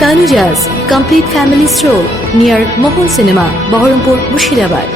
Tanujas Complete Family Store near Mohol Cinema, Baharampur, Mushirabad.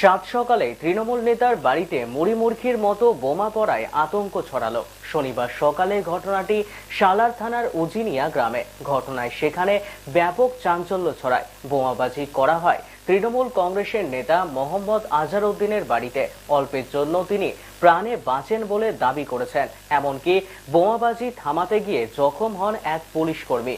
সাত সকালে তৃণমূল নেতার বাড়িতে মুড়িমুরখির মতো বোমা পড়ায় আতঙ্ক ছড়ালো। শনিবার সকালে ঘটনাটি সালার থানার উজিনিয়া গ্রামে। ঘটনায় সেখানে ব্যাপক চাঞ্চল্য ছড়ায়। বোমাবাজি করা হয় তৃণমূল কংগ্রেসের নেতা মোহাম্মদ আজহারউদ্দিনের বাড়িতে। অল্পের জন্য তিনি প্রাণে বাঁচেন বলে দাবি করেছেন। এমনকি বোমাবাজি থামাতে গিয়ে জখম হন এক পুলিশ কর্মী।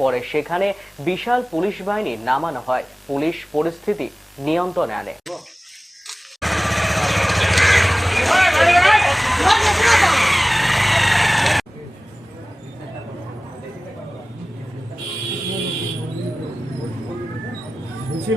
পরে সেখানে বিশাল পুলিশ বাহিনী নামানো হয়। পুলিশ পরিস্থিতি নিয়ন্ত্রণে আনে।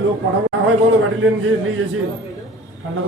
লোক পাঠাবো হয় বলো ব্যাটালিয়ন গিয়ে নিয়ে গেছি। ঠান্ডা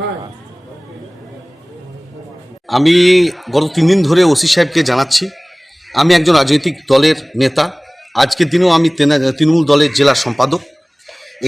ভাই আমি গত তিন দিন ধরে ওসি সাহেবকে জানাচ্ছি। আমি একজন রাজনৈতিক দলের নেতা। আজকের দিনেও আমি তৃণমূল দলের জেলা সম্পাদক।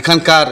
এখানকার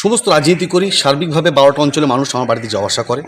সমস্ত রাজনীতি করি, সার্বিকভাবে বারোটা অঞ্চলে মানুষ আমার বাড়িতে যাওয়া আসা করে।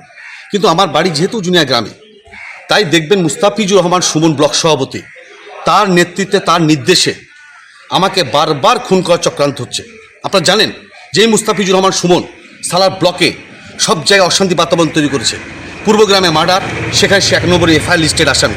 কিন্তু আমার বাড়ি যেহেতু জুনিয়া গ্রামে, তাই দেখবেন মুস্তাফিজুর রহমান সুমন ব্লক সভাপতি, তার নেতৃত্বে, তার নির্দেশে আমাকে বারবার খুন করার চক্রান্ত হচ্ছে। আপনারা জানেন যে মুস্তাফিজুর রহমান সুমন সালার ব্লকে সব জায়গায় অশান্তি বাতাবরণ তৈরি করেছে। পূর্বগ্রামে মার্ডার, সেখানে সে এক নম্বরে এফআইআর লিস্টেড আসামি।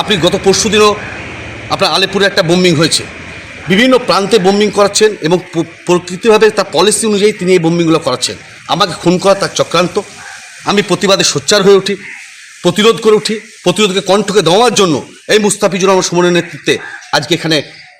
আপনি গত পরশু দিনও আপনার আলিপুরে একটা বোম্বিং হয়েছে। বিভিন্ন প্রান্তে বোম্বিং করাচ্ছেন এবং প্রকৃতিভাবে তার পলিসি অনুযায়ী তিনি এই বোম্বিংগুলো করাচ্ছেন। আমাকে খুন করা তার চক্রান্ত। আমি প্রতিবাদে সোচ্চার হয়ে উঠি, প্রতিরোধ করে উঠি, প্রতিরোধকে কণ্ঠকে দেওয়ার জন্য এই মুস্তাফিজুর রহমান সুমনের নেতৃত্বে আজকে এখানে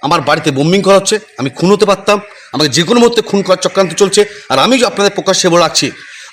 আমার বাড়িতে বোম্বিং করা হচ্ছে। আমি খুন হতে পারতাম, আমাকে যে কোনো মুহূর্তে খুন করার চক্রান্ত চলছে। আর আমি আপনাদের প্রকাশ্যে বলে রাখছি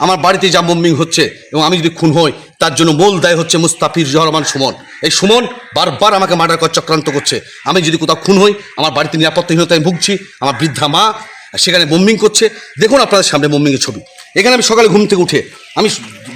আমার বাড়িতে যা বোম্বিং হচ্ছে এবং আমি যদি খুন হই, তার জন্য মূল দায় হচ্ছে মুস্তাফিজুর রহমান সুমন। এই সুমন বারবার আমাকে মার্ডার করার চক্রান্ত করছে। আমি যদি কোথাও খুন হই, আমার বাড়িতে নিরাপত্তাহীনতায় ভুগছি, আমার বৃদ্ধা মা সেখানে বোম্বিং করছে। দেখুন আপনাদের সামনে বোম্বিংয়ের ছবি। এখানে আমি সকালে ঘুম থেকে উঠে, আমি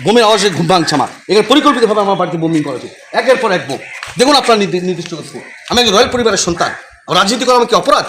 বোমের আওয়াজে ঘুম ভাঙছে আমার। এখানে পরিকল্পিতভাবে আমার বাড়িতে বোম্বিং করা হচ্ছে একের পর এক বোম। দেখুন আপনার নির্দিষ্ট আমি একজন রয়্যাল পরিবারের সন্তান। রাজনীতি করা আমার কি অপরাধ?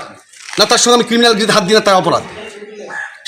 না, তার সঙ্গে আমি ক্রিমিনাল হাত দিই না, তার অপরাধ।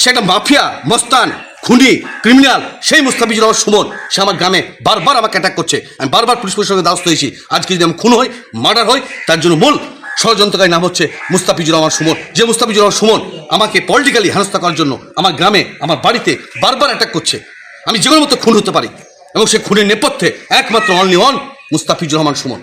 সে একটা মাফিয়া, মস্তান। খুনি ক্রিমিনাল সেই মুস্তাফিজুর রহমান সুমন সে আমার গ্রামে বারবার আমাকে অ্যাটাক করছে। আমি বারবার পুলিশ প্রশাসনের দ্বারস্থ হয়েছি। আজকে যদি আমি খুন হই মার্ডার হই তার জন্য মূল ষড়যন্ত্রকারী নাম হচ্ছে মুস্তাফিজুর রহমান সুমন। যে মুস্তাফিজুর রহমান সুমন আমাকে পলিটিক্যালি হেনস্থা করার জন্য আমার গ্রামে আমার বাড়িতে বারবার অ্যাটাক করছে। আমি যে কোনো মতো খুন হতে পারি। এবং সে খুনের নেপথ্যে একমাত্র অনলি অন মুস্তাফিজুর রহমান সুমন।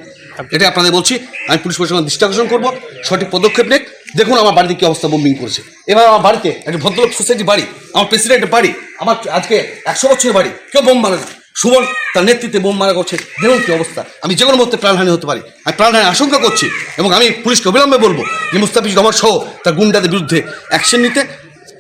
এটাই আপনাদের বলছি। আমি পুলিশ প্রশাসনের দৃষ্টি আকর্ষণ করব। সঠিক পদক্ষেপ নেক। দেখুন আমার বাড়িতে কি অবস্থা বোম্বিং করেছে। এবার আমার বাড়িতে একটা ভদ্রলোক সোসাইটি বাড়ি, আমার প্রেসিডেন্টের বাড়ি, আমার আজকে একশো বছরের বাড়ি, কেউ বোম মারে না। সুমন তার নেতৃত্বে বোম মারা করছে, দেখুন কি অবস্থা। আমি যে কোনো মুহূর্তে প্রাণহানি হতে পারি। আমি প্রাণহানি আশঙ্কা করছি এবং আমি পুলিশকে অবিলম্বে বলব যে মুস্তাফিজ রহমান সহ তার গুন্ডাদের বিরুদ্ধে অ্যাকশন নিতে,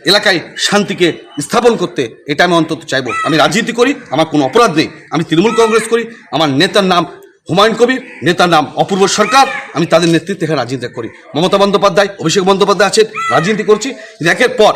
এলাকায় শান্তিকে স্থাপন করতে, এটা আমি অন্তত চাইব। আমি রাজনীতি করি, আমার কোনো অপরাধ নেই। আমি তৃণমূল কংগ্রেস করি, আমার নেতার নাম হুমায়ুন কবির, নেতার নাম অপূর্ব সরকার। আমি তাদের নেতৃত্বে এখানে রাজনীতি করি। মমতা বন্দ্যোপাধ্যায়, অভিষেক বন্দ্যোপাধ্যায় আছেন, রাজনীতি করছি। একের পর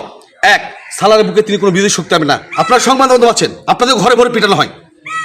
এক সালারের বুকে তিনি কোনো বিরোধী শক্তি হবে না। আপনারা সংবাদ মাধ্যম আছেন, আপনাদের ঘরে ঘরে পিটানো হয়।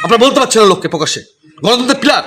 আপনারা বলতে পারছেন না লোককে প্রকাশ্যে। গণতন্ত্রের পিলার।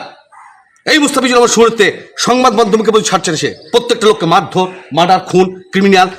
এই মুস্তাফিজুর রহমান শুরুতে সংবাদ মাধ্যমকে বলছে ছাড়ছে সে। প্রত্যেকটা লোককে মারধর, মার্ডার, খুন, ক্রিমিনাল,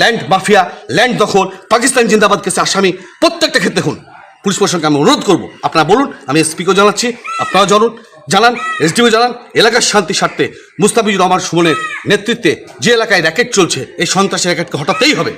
ল্যান্ড মাফিয়া, ল্যান্ড দখল, পাকিস্তান জিন্দাবাদ কেসে আসামি, প্রত্যেকটা ক্ষেত্রে খুন পুলিশ প্রশাসনকে আমি অনুরোধ করব। আপনারা বলুন, আমি এসপিকেও জানাচ্ছি, আপনারাও জানুন। জানান এসডিও জানান, এলাকার শান্তি স্বার্থে মুস্তাফিজুর রহমান সুমনের নেতৃত্বে যে এলাকায় র্যাকেট চলছে, এই সন্ত্রাসী র্যাকেটকে হটাতেই হবে।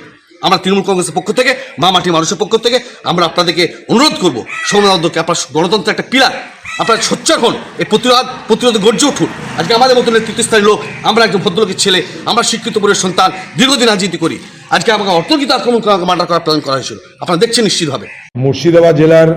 আমরা তৃণমূল কংগ্রেসের পক্ষ থেকে, মা মাটি মানুষের পক্ষ থেকে, আমরা আপনাদেরকে অনুরোধ করব সৌম্যদকে আপনার গণতন্ত্রের একটা পিলার আপনারা সোচ্চার হন, এই প্রতিরোধ প্রতিরোধে গর্জে উঠুন। আজকে আমাদের মতো নেতৃত্বস্থানীয় লোক, আমরা একজন ভদ্রলোকের ছেলে, আমরা শিক্ষিত পরিবার সন্তান, দীর্ঘদিন রাজনীতি করি। আজকে আমাকে অর্থনীতি আক্রমণ করা মার্ডার করার প্ল্যান করা হয়েছিল। আপনারা দেখছেন নিশ্চিতভাবে। মুর্শিদাবাদ জেলার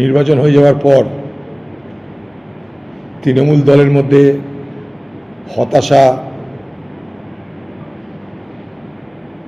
নির্বাচন হয়ে যাওয়ার পর তৃণমূল দলের মধ্যে হতাশা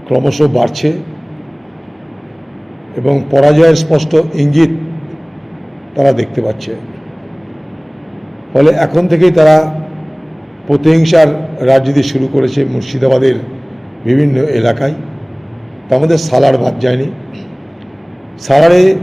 ক্রমশ বাড়ছে এবং পরাজয়ের স্পষ্ট ইঙ্গিত তারা দেখতে পাচ্ছে। ফলে এখন থেকেই তারা প্রতিহিংসার রাজনীতি শুরু করেছে মুর্শিদাবাদের বিভিন্ন এলাকায়। তা আমাদের সালার বাদ যায়নি। সালারে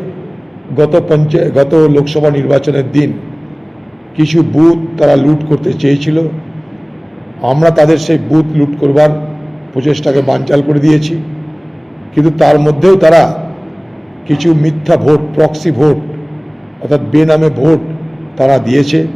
গত পঞ্চায়েত গত লোকসভা নির্বাচনের দিন কিছু বুথ তারা লুট করতে চেয়েছিল। আমরা তাদের সেই বুথ লুট করবার প্রচেষ্টাকে বানচাল করে দিয়েছি। কিন্তু তার মধ্যেও তারা কিছু মিথ্যা ভোট প্রক্সি ভোট, অর্থাৎ বেনামে ভোট তারা দিয়েছে।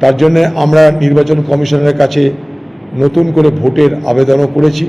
তার জন্য আমরা নির্বাচন কমিশনের কাছে নতুন করে ভোটের আবেদনও করেছি।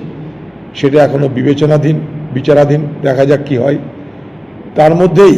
সেটা এখনও বিবেচনাধীন, বিচারাধীন, দেখা যাক কি হয়। তার মধ্যেই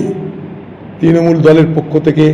তৃণমূল দলের পক্ষ থেকে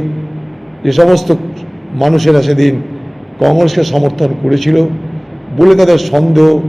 যে সমস্ত মানুষেরা সেদিন কংগ্রেসকে সমর্থন করেছিল বলে তাদের সন্দেহ,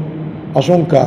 আশঙ্কা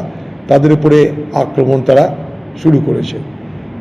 তাদের উপরে আক্রমণ তারা শুরু করেছে।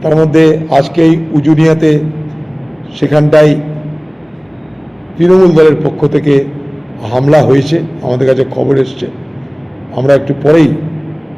তার মধ্যে আজকে এই উজুনিয়াতে সেখানটায় তৃণমূল দলের পক্ষ থেকে হামলা হয়েছে। আমাদের কাছে খবর এসছে। আমরা একটু পরেই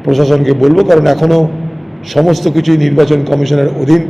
প্রশাসনকে বলব, কারণ এখনও সমস্ত কিছুই নির্বাচন কমিশনের অধীন।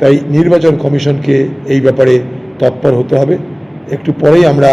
তাই নির্বাচন কমিশনকে এই ব্যাপারে তৎপর হতে হবে। একটু পরেই আমরা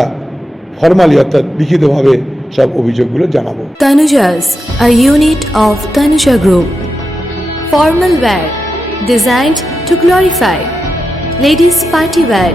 ফরমালি অর্থাৎ লিখিতভাবে সব অভিযোগগুলো জানাব। Tanuja's a unit of Tanuja group formal wear designed to glorify ladies party wear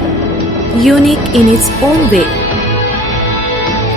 unique in its own way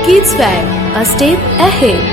kids wear a step ahead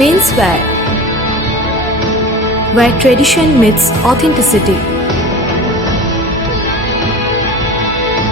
men's wear wear tradition meets authenticity